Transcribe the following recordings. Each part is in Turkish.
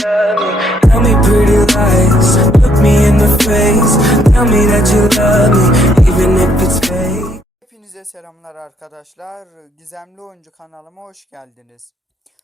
Tell me pretty lies, look me in the face. Tell me that you love me, even if it's fake. Hepinize selamlar arkadaşlar. Gizemli Oyuncu kanalıma hoş geldiniz.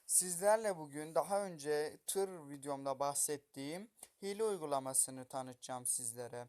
Sizlerle bugün daha önce tır videomda bahsettiğim hile uygulamasını tanıtacağım sizlere.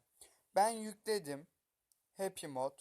Ben yükledim. Happy Mod.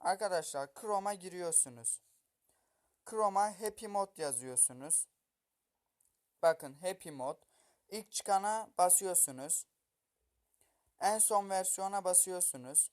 Arkadaşlar Chrome'a giriyorsunuz. Chrome'a Happy Mod yazıyorsunuz. Bakın Happy Mod. İlk çıkana basıyorsunuz. En son versiyona basıyorsunuz.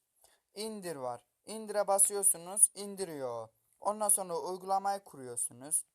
İndir var. İndire basıyorsunuz, indiriyor. Ondan sonra uygulamayı kuruyorsunuz.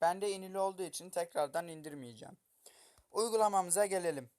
Bende inili olduğu için tekrardan indirmeyeceğim. Uygulamamıza gelelim.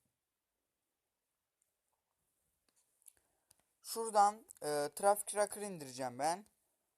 Şuradan e, Traffic Tracker indireceğim ben.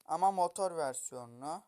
Ama motor versiyonunu.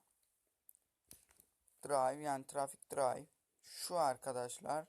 Drive yani Traffic Drive. Şu arkadaşlar.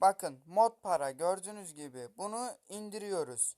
Bakın mod para gördüğünüz gibi bunu indiriyoruz.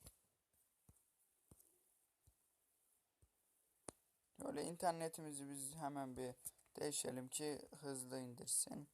Böyle internetimizi biz hemen bir değişelim ki hızlı indirsin.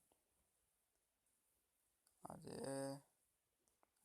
Hadi.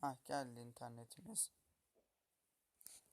Hah geldi internetimiz.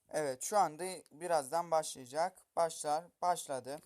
Evet şu anda birazdan başlayacak. Başlar. Başladı.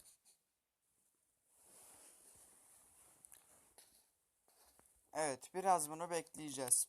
Evet, biraz bunu bekleyeceğiz.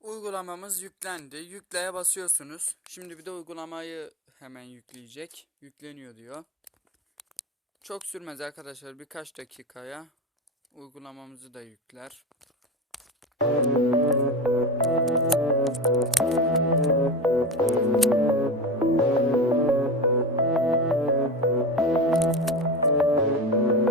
Uygulamamız yüklendi. Yükleye basıyorsunuz. Şimdi bir de uygulamayı hemen yükleyecek. Yükleniyor diyor. Çok sürmez arkadaşlar. Birkaç dakikaya uygulamamızı da yükler.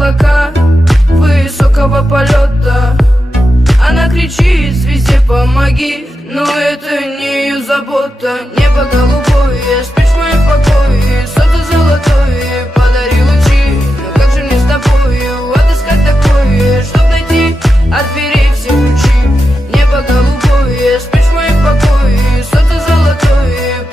Облака высокого полета. Она кричит звезде помоги, но это не ее забота. Небо голубое,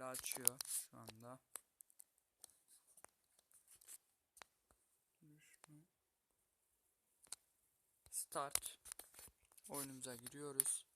Şöyle açıyor şu anda. Start. Oyunumuza giriyoruz.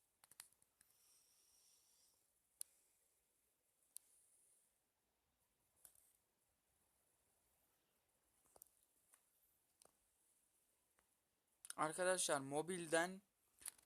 Arkadaşlar mobilden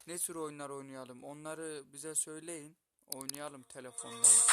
ne tür oyunlar oynayalım onları bize söyleyin. Oynayalım telefondan.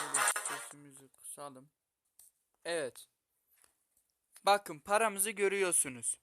Şöyle sesimizi kısalım. Evet. Bakın paramızı görüyorsunuz.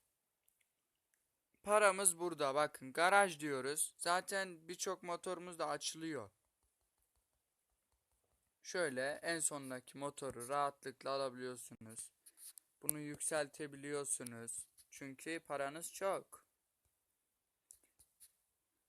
Paramız burada bakın garaj diyoruz. Zaten birçok motorumuz da açılıyor. Şöyle en sondaki motoru rahatlıkla alabiliyorsunuz. Bunu yükseltebiliyorsunuz. Çünkü paranız çok.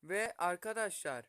Ve arkadaşlar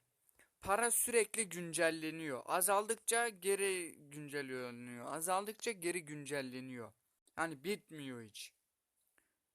para sürekli güncelleniyor. Azaldıkça geri güncelleniyor. Azaldıkça geri güncelleniyor. Yani bitmiyor hiç.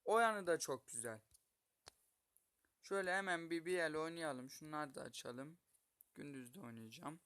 O yanı da çok güzel. Şöyle hemen bir bir el oynayalım. Şunları da açalım. Gündüz de oynayacağım.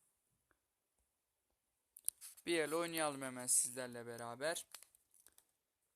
Bir el oynayalım hemen sizlerle beraber.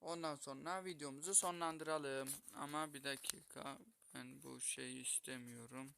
Ondan sonra videomuzu sonlandıralım. Ama bir dakika. Ben bu şeyi istemiyorum.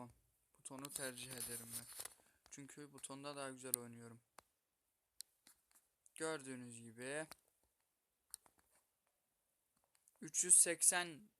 Buton. Butonu tercih ederim ben. Çünkü butonda daha güzel oynuyorum. Gördüğünüz gibi 380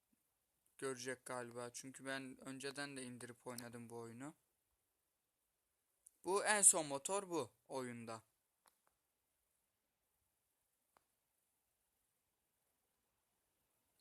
görecek galiba. Çünkü ben önceden de indirip oynadım bu oyunu. Bu en son motor bu oyunda.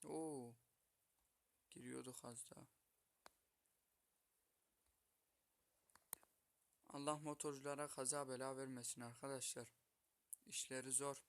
Oo. Giriyorduk az daha. Allah motorculara kaza bela vermesin arkadaşlar. İşleri zor.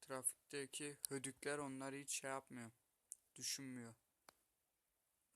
Trafikteki hödükler onları hiç şey yapmıyor. Düşünmüyor.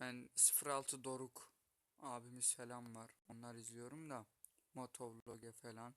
Ben 06 Doruk abimiz falan var. Onlar izliyorum da. Motovlog'e falan.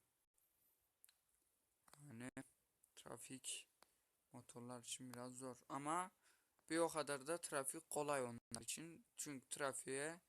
Yani trafik motorlar için biraz zor. Ama bir o kadar da trafik kolay onlar için. Çünkü trafiğe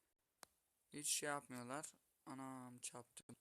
hiç şey yapmıyorlar. Anam çarptım.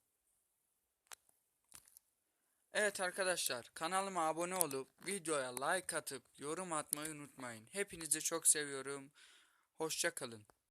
Evet arkadaşlar kanalıma abone olup videoya like atıp yorum atmayı unutmayın. Hepinizi çok seviyorum. Hoşça kalın.